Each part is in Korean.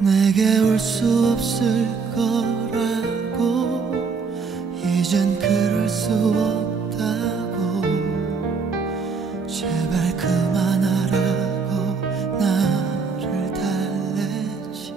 내게 올 수 없을 거라고. 이젠 그럴 수 없다고. 제발 그만하라고 나를 달래지.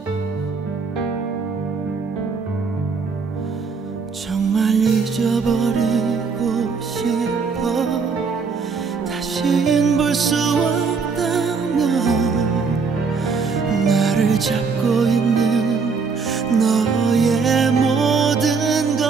정말 잊어버리고 싶어. 다신 볼수 잡고 있는 너의 모든 것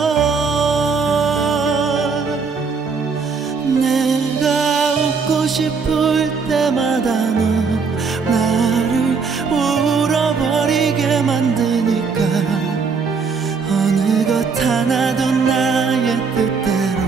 내가 웃고 싶을 때마다 넌 나를 울어버리게 만드니까. 어느 것 하나도 나의 뜻대로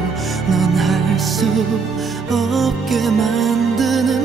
넌 할 수 없게 만드는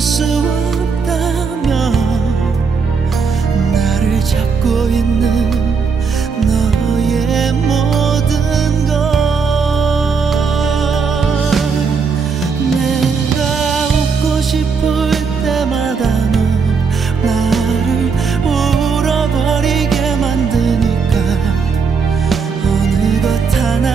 수 없다면 나를 잡고 있는